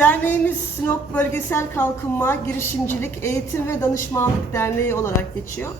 Derneğimiz Sinop Bölgesel Kalkınma, Girişimcilik, Eğitim ve Danışmanlık Derneği olarak geçiyor.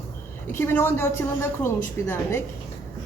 2014 yılında kurulmuş bir dernek.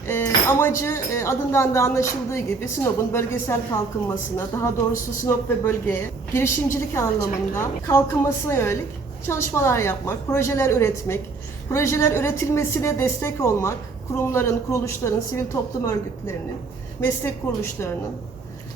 Ee, amacı e, adından da anlaşıldığı gibi Sinop'un bölgesel kalkınmasına, daha doğrusu Sinop ve bölgeye girişimcilik anlamında kalkınmasına yönelik çalışmalar yapmak, projeler üretmek, projeler üretilmesine destek olmak, kurumların, kuruluşların, sivil toplum örgütlerinin, meslek kuruluşlarının,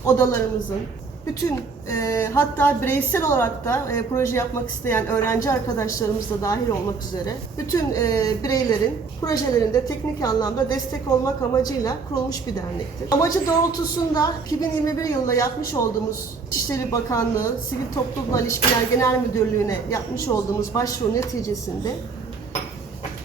odalarımızın, bütün e, hatta bireysel olarak da e, proje yapmak isteyen öğrenci arkadaşlarımız da dahil olmak üzere bütün e, bireylerin projelerinde teknik anlamda destek olmak amacıyla kurulmuş bir dernektir. Amacı doğrultusunda 2021 yılında yapmış olduğumuz İçişleri Bakanlığı Sivil Toplumla İlişkiler Genel Müdürlüğü'ne yapmış olduğumuz başvuru neticesinde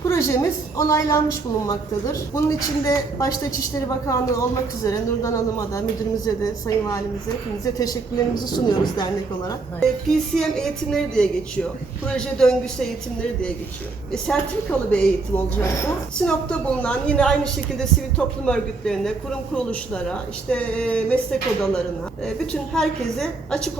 Projemiz onaylanmış bulunmaktadır. Bunun içinde başta İçişleri Bakanlığı olmak üzere Nurdan Hanım'a da, müdürümüze de, Sayın Valimize, hepinize teşekkürlerimizi sunuyoruz dernek olarak. E, PCM eğitimleri diye geçiyor. Proje döngüsü eğitimleri diye geçiyor. Ve sertifikalı bir eğitim olacak bu. Sinop'ta bulunan yine aynı şekilde sivil toplum örgütlerine, kurum kuruluşlara, işte e, meslek odalarına, e, bütün herkese açık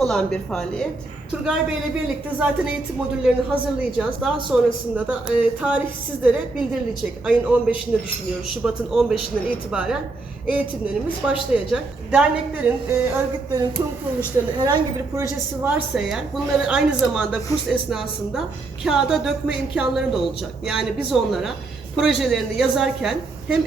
olan bir faaliyet. Turgay Bey ile birlikte zaten eğitim modüllerini hazırlayacağız. Daha sonrasında da e, tarih sizlere bildirilecek. Ayın 15'inde düşünüyoruz. Şubat'ın 15'inden itibaren eğitimlerimiz başlayacak. Derneklerin, e, örgütlerin, kurum kuruluşlarının herhangi bir projesi varsa eğer bunları aynı zamanda kurs esnasında kağıda dökme imkanları da olacak. Yani biz onlara projelerini yazarken hem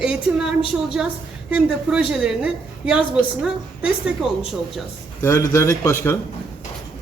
eğitim vermiş olacağız hem de projelerini yazmasına destek olmuş olacağız. Değerli dernek başkanım,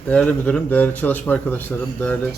değerli müdürüm, değerli çalışma arkadaşlarım, değerli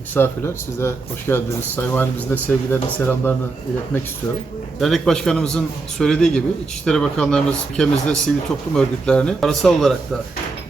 misafirler, siz hoş geldiniz. Sayın Valimizin de sevgilerini, selamlarını iletmek istiyorum. Dernek başkanımızın söylediği gibi İçişleri Bakanlığımız ülkemizde sivil toplum örgütlerini parasal olarak da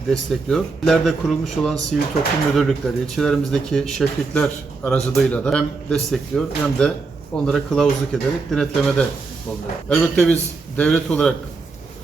destekliyor. İllerde kurulmuş olan sivil toplum müdürlükleri, ilçelerimizdeki şeflikler aracılığıyla da hem destekliyor hem de onlara kılavuzluk ederek denetlemede bulunuyor. Elbette biz devlet olarak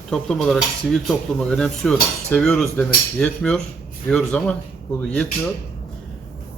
toplum olarak sivil toplumu önemsiyoruz, seviyoruz demek yetmiyor diyoruz ama bu yetmiyor.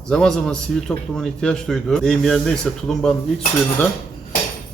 Zaman zaman sivil toplumun ihtiyaç duyduğu, deyim yerindeyse tulumbanın ilk suyunu da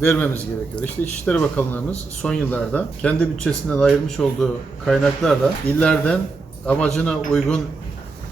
vermemiz gerekiyor. İşte İçişleri Bakanlığımız son yıllarda kendi bütçesinden ayırmış olduğu kaynaklarla illerden amacına uygun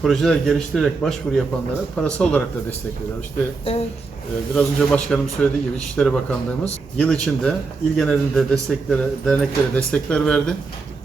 projeler geliştirerek başvuru yapanlara parasal olarak da destek veriyor. İşte Evet. ee, Biraz önce başkanım söylediği gibi İçişleri Bakanlığımız yıl içinde il genelinde desteklere, derneklere destekler verdi.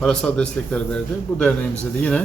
Parasal destekler verdi. Bu derneğimizde de yine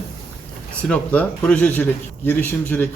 Sinop'ta projecilik, girişimcilik,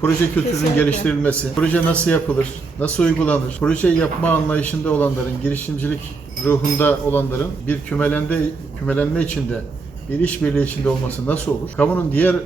proje kültürünün Kesinlikle. geliştirilmesi, proje nasıl yapılır, nasıl uygulanır, proje yapma anlayışında olanların, girişimcilik ruhunda olanların bir kümelende, kümelenme içinde, bir işbirliği içinde olması nasıl olur? Kamunun diğer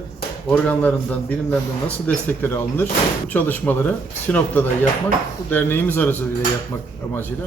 organlarından, birimlerden nasıl destekleri alınır? Bu çalışmaları Sinop'ta da yapmak, bu derneğimiz aracılığıyla yapmak amacıyla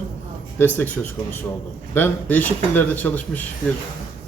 destek söz konusu oldu. Ben değişik illerde çalışmış bir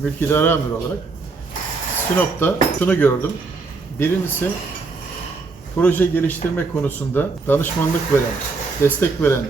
mülk idare amiri olarak Sinop'ta şunu gördüm. Birincisi proje geliştirme konusunda danışmanlık veren, destek veren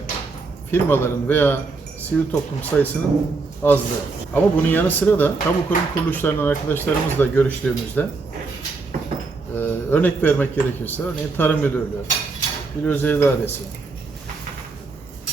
firmaların veya sivil toplum sayısının azlığı. Ama bunun yanı sıra da kamu kurum kuruluşlarından arkadaşlarımızla görüştüğümüzde e, örnek vermek gerekirse örneğin Tarım Müdürlüğü, İl Özel İdaresi,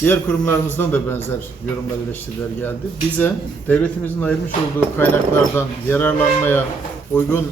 diğer kurumlarımızdan da benzer yorumlar, eleştiriler geldi. Bize devletimizin ayırmış olduğu kaynaklardan yararlanmaya uygun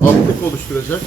altlık oluşturacak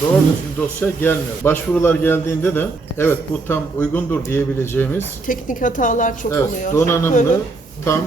doğru düzgün dosya gelmiyor. Başvurular geldiğinde de evet bu tam uygundur diyebileceğimiz Teknik hatalar çok evet, oluyor. donanımlı, Böyle. tam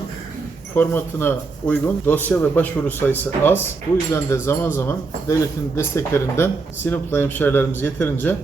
formatına uygun dosya ve başvuru sayısı az. Bu yüzden de zaman zaman devletin desteklerinden Sinop'ta hemşehrilerimiz yeterince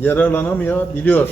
yararlanamayabiliyor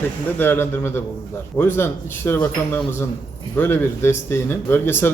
şeklinde değerlendirmede bulundular. O yüzden İçişleri Bakanlığımızın böyle bir desteğinin bölgesel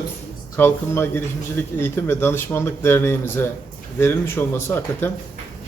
kalkınma, girişimcilik, eğitim ve danışmanlık derneğimize verilmiş olması hakikaten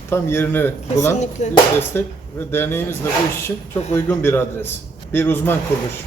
tam yerini bulan Kesinlikle. bir destek ve derneğimiz de bu iş için çok uygun bir adres. Bir uzman kuruluş.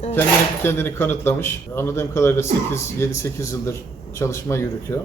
Kendini, kendini kanıtlamış. Anladığım kadarıyla 8, 7-8 yıldır çalışma yürütüyor.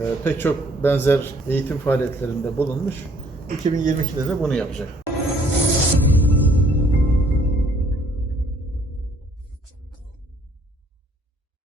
Ee, pek çok benzer eğitim faaliyetlerinde bulunmuş. 2022'de de bunu yapacak.